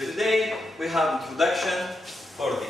Today we have introduction for the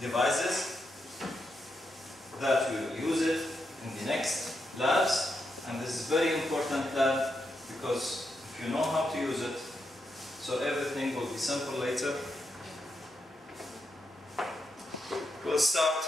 devices that we will use it in the next labs. And this is very important lab because if you know how to use it so everything will be simple later. We'll start.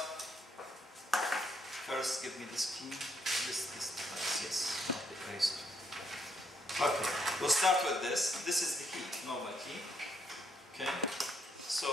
First give me this key. This this device yes not the eraser. Okay we'll start with this. This is the key normal key Okay, so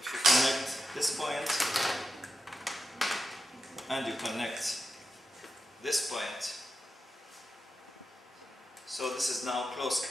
if you connect this point and you connect this point, so this is now closed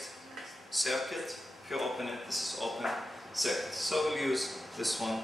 circuit. If you open it, this is open circuit. So we'll use this one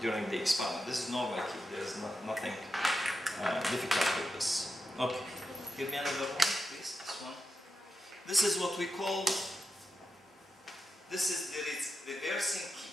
during the experiment. This is normal key. There is not, nothing uh, difficult with this. Okay, give me another one, please. This one. This is what we call this is the reversing key.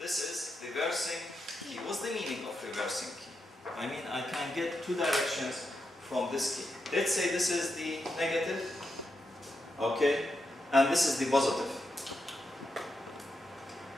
This is reversing key. What's the meaning of reversing key? I mean, I can get two directions from this key. Let's say this is the negative, okay, and this is the positive.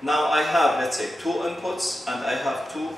Now I have, let's say, two inputs and I have two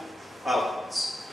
outputs.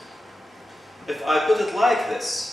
If I put it like this,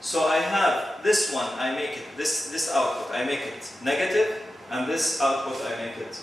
so I have this one, I make it, this, this output, I make it negative, and this output, I make it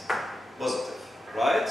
positive, right?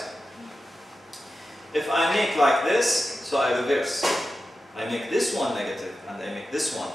If I make like this, so I reverse. I make this one negative, and I make this one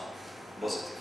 positive.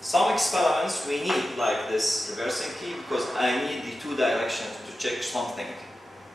Some experiments we need like this reversing key because I need the two directions to check something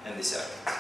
in the circuit.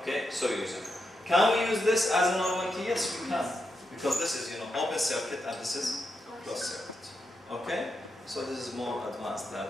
Okay, so use it. Can we use this as a normal key? Yes, we can. Because this is, you know, open circuit and this is closed circuit. Okay? So this is more advanced than,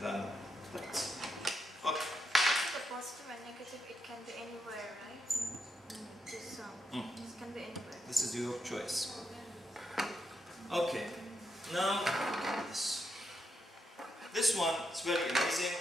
than that. Okay. The positive and negative, it can be anywhere, right? This Mm. can be anywhere. This is your choice. Okay. Now, this. This one is very amazing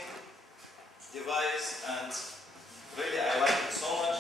device and really I like it so much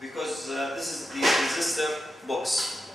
because uh, this is the resistor box.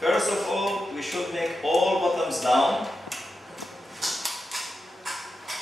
First of all, we should make all bottoms down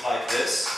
like this.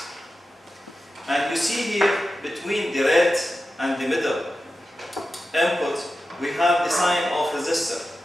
And you see here between the red and the middle input, we have the sign of resistor.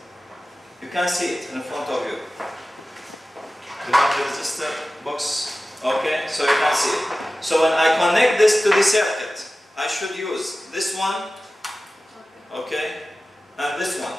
You can see it in front of you. You have the resistor box, okay, so you can see it. So when I connect this to the circuit, I should use this one, okay, and this one.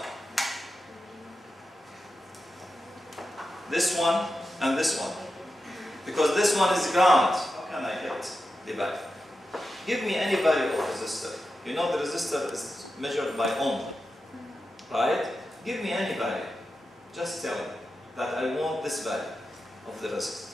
This one and this one. Because this one is ground. How can I get the value? Give me any value of resistor. You know the resistor is measured by ohm. Right? Give me any value. Just tell me that I want this value of the resistor.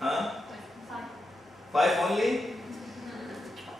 Huh? Five only?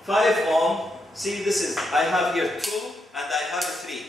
Five ohm. See, this is, I have here two and I have a three.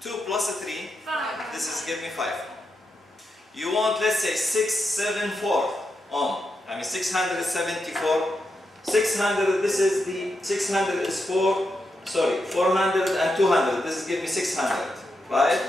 Two plus a three, Five. this is give me five. You want, let's say, 674 ohm. I mean, 674. 600, this is the, 600 is 4, sorry, 400 and 200. This is give me 600, right?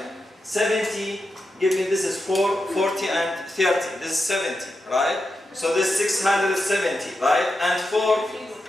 70, give me, this is 4, 40 and 30. This is 70, right? So this 670, right? And 4,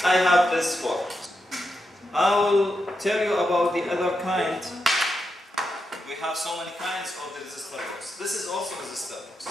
I have this 4. I will tell you about the other kind. We have so many kinds of the resistor box. This is also resistor box.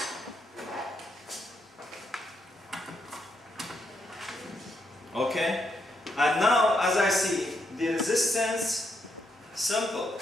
Okay? And now, as I see, the resistance, simple,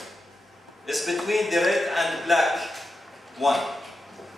is between the red and black one.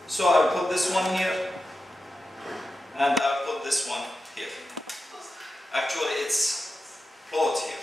So I'll put this one here, and I'll put this one here. Actually, it's both here.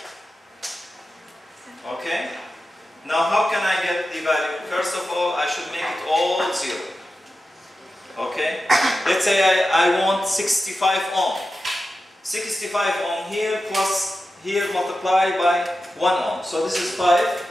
Okay? Now, how can I get the value? First of all, I should make it all zero. Okay? Let's say I, I want 65 ohm. 65 ohm here plus here multiplied by 1 ohm. So this is 5.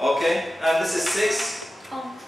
Okay? And this is 6. Um,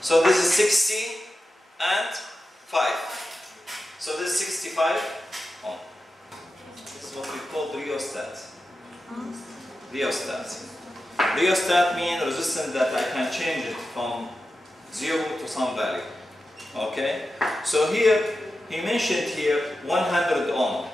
So this is 60 and 5. So this is 65 ohm. This is what we call rheostat. Rheostat. Rheostat means resistance that I can change it from zero to some value. Okay? So here, he mentioned here 100 ohm.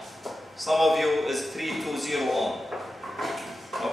Some of you is 320 ohm.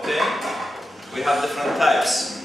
Okay? We have different types.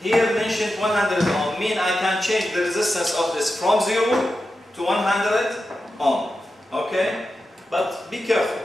Here mentioned 100 ohm mean I can change the resistance of this from 0 to 100 ohm. Okay? But be careful.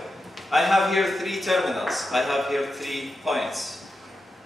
I have here three terminals. I have here three points.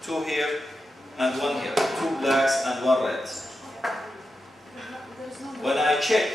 Two here and one here. Two blacks and one red. When I check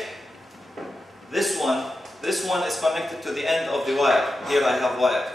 this one, this one is connected to the end of the wire. Here I have wire.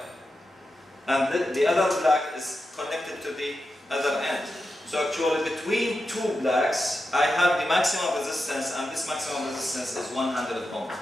And the, the other black is connected to the other end. So actually between two blacks, I have the maximum resistance and this maximum resistance is 100 ohm.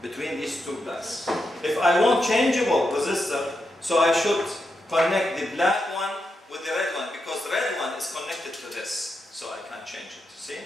Between these two blacks. If I want changeable resistor, so I should connect the black one with the red one because the red one is connected to this. So I can change it, see?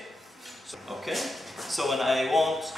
Okay, so when I want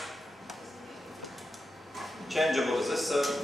changeable resistor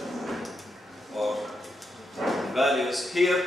or values here,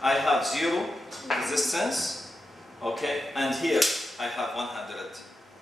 I have zero resistance, okay, and here I have 100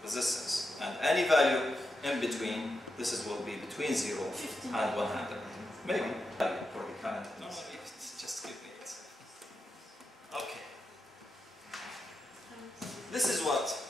resistance, and any value in between, this is will be between zero and 100, maybe value for the current. No, it's just give me it. Okay. This is what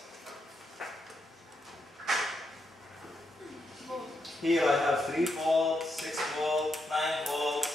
Here I have 3 volt, 6 volt, 9 volt,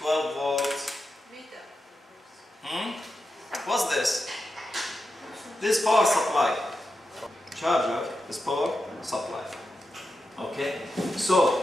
12 volt. Hmm? This? This power supply. Charger is power supply. Okay? So,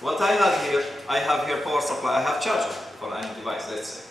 what I have here, I have here power supply, I have charger for any device, let's say.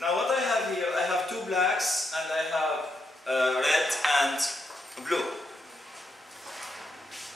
Now what I have here, I have two blacks and I have uh, red and blue.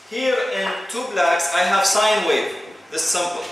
Here in two blacks, I have sine wave, this simple.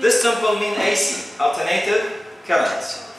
This simple mean AC, alternative current,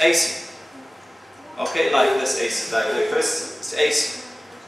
AC. Okay, like this AC, like it's AC.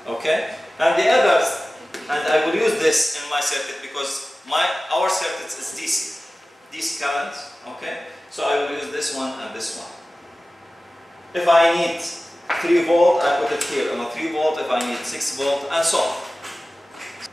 Okay, and the others, and I will use this in my circuit because my our circuit is DC, DC current. Okay, so I will use this one and this one. If I need 3 volt, I put it here on a 3 volt. If I need 6 volt, and so on.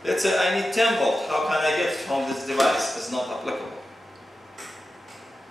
Let's say I need 10 volt. How can I get from this device? It's not applicable.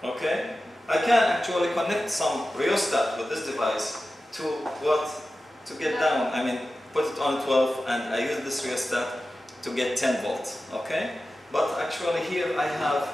Okay? I can actually connect some rheostat with this device to what? To get down. I mean, put it on 12 and I use this rheostat to get 10 volt. Okay? But actually here I have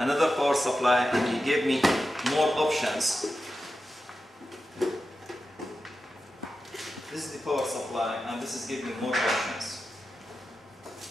another power supply and he gave me more options. This is the power supply and this is giving me more options.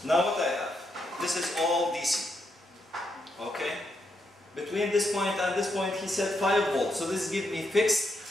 Now what I have, this is all DC, okay? Between this point and this point he said 5 volts, so this gives me fixed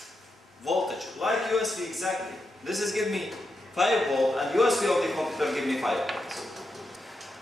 voltage, like USB exactly. This is give me 5 volt and USB of the computer give me 5 volts.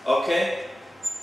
Okay?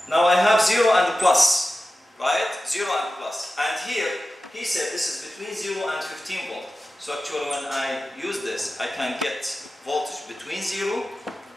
Now I have 0 and plus, right? 0 and plus. And here he said this is between 0 and 15 volt. So actually when I use this, I can get voltage between 0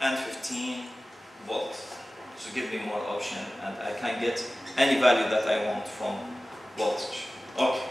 and 15 volt. So give me more option and I can get any value that I want from voltage. Okay.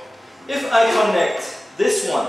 If I connect this one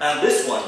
and this one,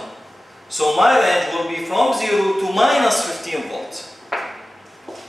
so my range will be from 0 to minus 15 volt.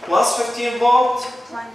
Plus 15 volt,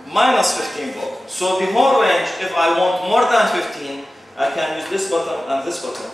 minus 15 volt. So the whole range, if I want more than 15, I can use this button and this button,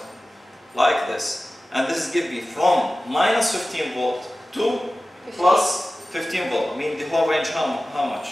like this. And this is give me from minus 15 volt to plus 15 volt. I mean the whole range how, how much?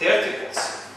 30 volts.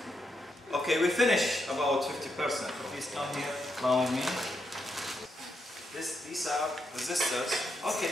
Okay, we finish about 50%. Please come here, follow me. This, these are resistors. Okay,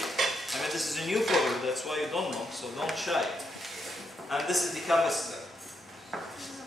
I mean this is a new product, that's why you don't know, so don't shy. And this is the capacitor.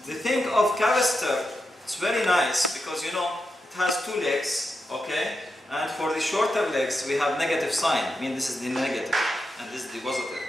The thing of capacitor, it's very nice because you know it has two legs, okay? And for the shorter legs, we have negative sign. I mean this is the negative, and this is the positive.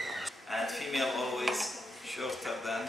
And female always shorter than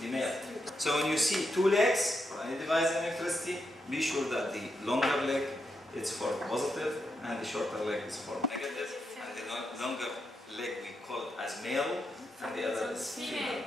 the male. So when you see two legs for any device in electricity, be sure that the longer leg is for positive and the shorter leg is for negative. And the lo- longer leg we call it as male and the other is female.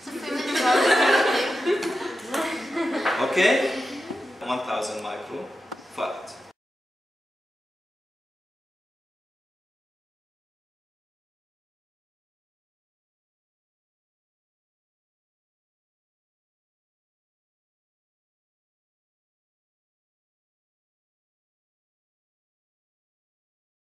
Female. Okay? 1000 microfarad.